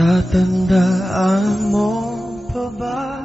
Natatandaan mo pa ba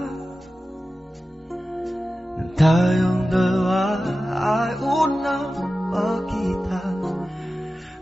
Nang tayong dalawa ay unang magkita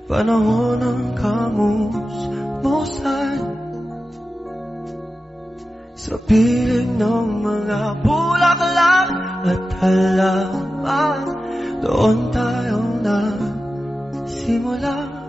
Panahon ng kamusmusan Sa piling ng mga bulaklak at halaman Doon tayo na simula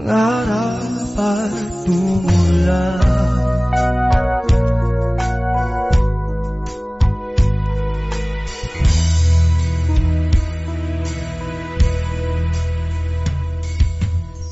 Mangarap at tumula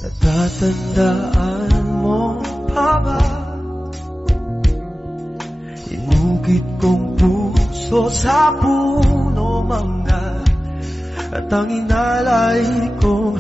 Natatandaan mo pa ba Inugit kong puso sa puno mangga. At ang inalay kong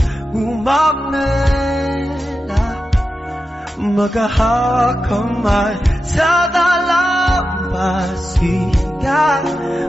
Magkahakamay sa dalampasigan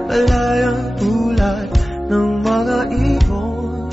Malayang tulad ng mga ibon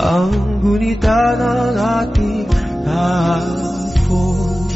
Ang gunita ng ating hapon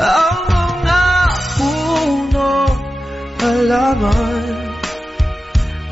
Ang mga puno halaman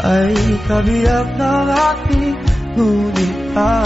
Ay kabiyak ng ating gunita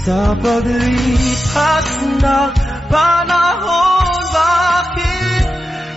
Sa paglipas ng panahon Bakit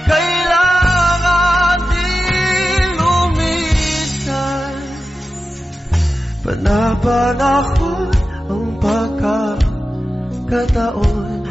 kailangan din lumisan Panapanahon ang pagkakataon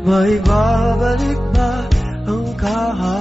May babalik ba ang kahapon?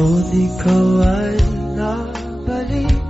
Ngayon ikaw ay nabalik.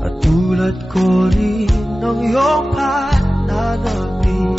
At tulad ko rin ng iyong pananapin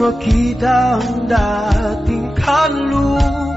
Makita ang dating kanlungan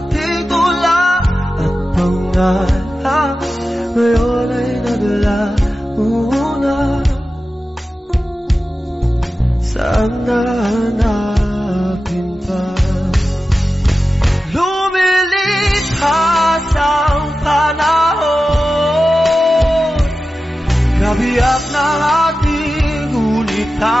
Nabiyak ng ating gunita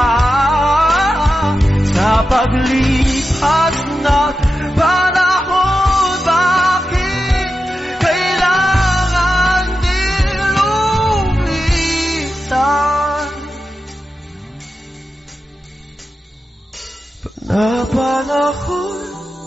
Sa paglipas ng panahon Bakit kailangan din lumisan Napanahon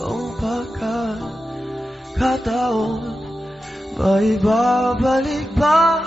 ang pagkakataon May babalik ba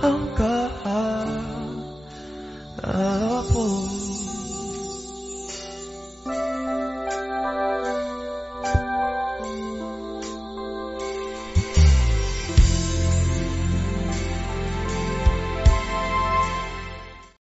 ang kahapon?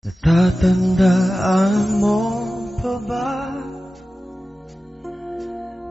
Natatandaan mo pa ba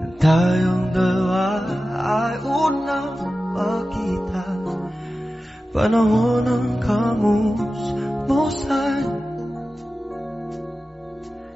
Nang tayong dalawa ay unang magkita Panahon ng kamusmusan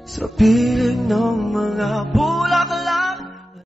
Sa piling ng mga